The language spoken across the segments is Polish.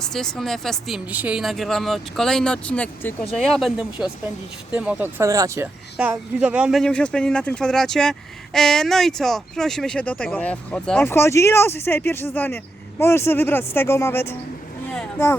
Z tej strony FS Team. Dzisiaj nagrywamy kolejny odcinek, tylko że ja będę musiał spędzić w tym oto kwadracie. Tak, widzowie, on będzie musiał spędzić na tym kwadracie. E, no i co? Przenosimy się do tego. Dobra, ja wchodzę. On wchodzi i losuj sobie pierwsze zadanie. Możesz sobie wybrać z tego nawet. Nie, Dobra.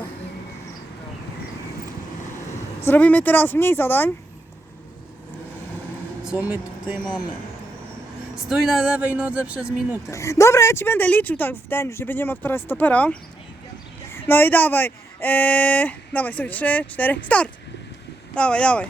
Zrobimy teraz mniej zadań. co my tutaj mamy? Stój na lewej nodze przez minutę. Dobra, ja ci będę liczył tak w ten, już nie będziemy odpalać stopera. No i dawaj. E, dawaj, sobie trzy, cztery, start! Dawaj, dawaj.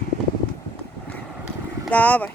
Dawaj.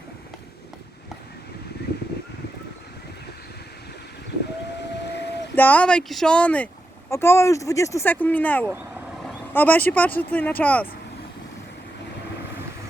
Dawaj, kiszony. Około już 20 sekund minęło. No bo ja się patrzę tutaj na czas.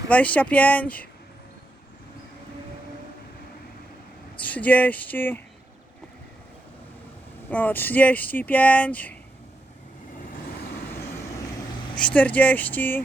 25 30 no 35 40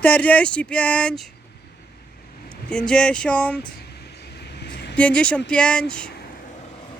45 50 55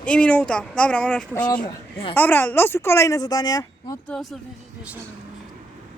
i minuta. Dobra, możesz puścić. Dobra. Dobra, losuj kolejne zadanie. No to sobie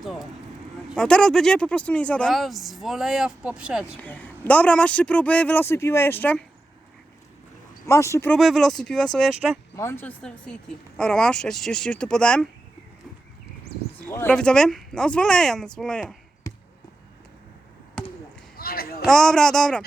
to. No teraz będzie po prostu mniej zadań. Ja z woleja w poprzeczkę. Dobra, masz trzy próby, wylosuj piłę jeszcze. Masz trzy próby, wylosuj piłę sobie jeszcze. Manchester City. Dobra, masz, ja ci, ci tu podałem. Z Dobra, woleja. No, zwoleja, no, zwoleja. Dobra, dobra.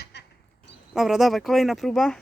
Dobra, dawaj, kolejna próba.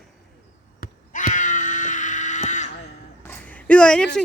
Widzowie, nie przy...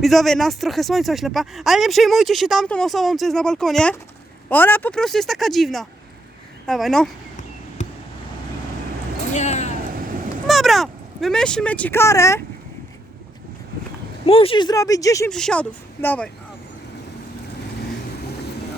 Widzowie, nas trochę słońce oślepa, ale nie przejmujcie się tamtą osobą, co jest na balkonie. Ona po prostu jest taka dziwna. Dawaj, no. Nie. Dobra, wymyślmy ci karę. Musisz zrobić 10 przysiadów. Dawaj.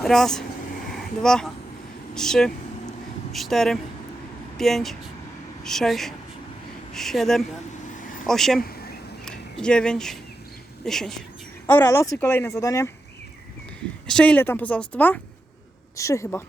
Raz, dwa, trzy, cztery, pięć, sześć, siedem, osiem, dziewięć, dziesięć. Dobra, losuj kolejne zadanie. Jeszcze ile tam pozostał? Dwa? Trzy chyba.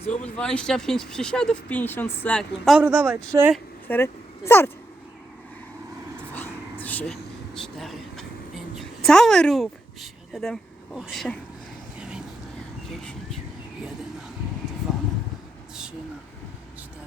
Zrób 25 przysiadów w 50 sekund. Dobra, dawaj. Trzy, cztery, start. 3, 4, 5, Całe rób. 7, Siedem, osiem. 9, 10, 1, 2, 3, 4.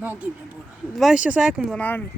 Nogi mnie bolą. 20 sekund za nami.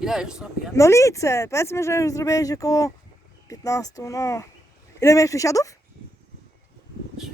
Ile już zrobiłem? No licę, powiedzmy, że już zrobiłeś około 15, no. Ile miałeś przysiadów? 3,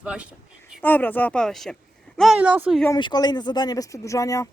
25. Dobra, załapałeś się. No i losuj, ziomuś kolejne zadanie bez przedłużania.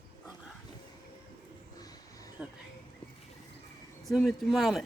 Co my tu mamy?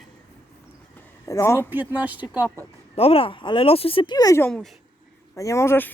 No, No 15 kapek. dobra, ale losuj piłę, ziomuś. No nie możesz,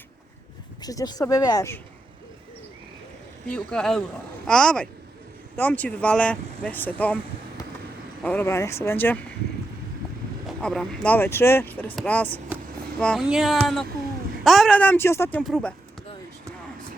przecież sobie wiesz. Piłka euro. Dawaj, dom ci wywalę, weź se tom. O, dobra, niech sobie będzie. Dobra, dawaj, trzy, cztery, raz, dwa. O nie, no kur... Dobra, dam ci ostatnią próbę. Daj jeszcze raz.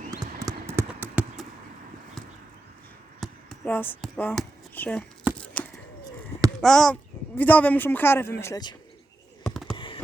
Raz, dwa, trzy. No, widzowie muszą karę wymyśleć.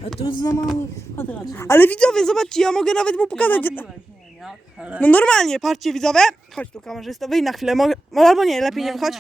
A tu jest za mały kwadrat. Ale widzowie, zobaczcie, ja mogę nawet mu pokazać. Nie, nie, ale... No normalnie, patrzcie widzowie. Chodź tu kamerzysta, wyjdź na chwilę. Mogę, no, albo nie, lepiej nie, wychodź.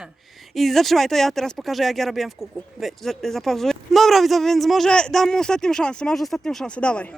I zatrzymaj, to ja teraz pokażę jak ja robiłem w kółku. Wy, za, zapauzuj. Dobra widzowie, więc może dam mu ostatnią szansę. Masz ostatnią szansę, dawaj.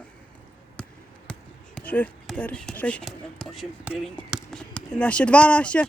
3, 4, 6, 8, 9, 11, 12,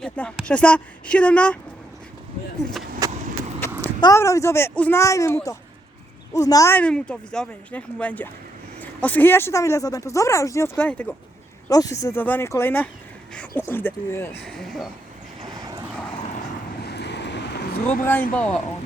15, 16, 17. Dobra widzowie, uznajmy mu to. Uznajmy mu to widzowie, już niech mu będzie. O, jeszcze tam ile zadań? To dobra, już nie odklejaj tego. Losuj sobie zadanie kolejne. O kurde. Jest, dobra. Zrób rainbowa, o.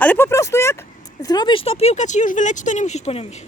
Ale po prostu jak zrobisz to, piłka ci już wyleci, to nie musisz po nią iść.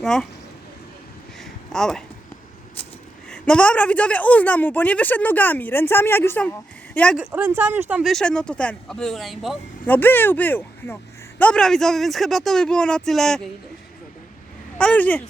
No. Dawaj. No dobra, widzowie, uznam mu, bo nie wyszedł nogami. Ręcami jak już tam, jak ręcami już tam wyszedł, no to ten. A był rainbow? No był, był. No. Dobra, widzowie, więc chyba to by było na tyle. Ale już nie.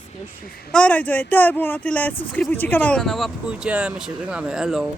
Dobra, widzowie, to by było na tyle. Subskrybujcie kanał. na łapku, idziemy się, żegnamy, hello.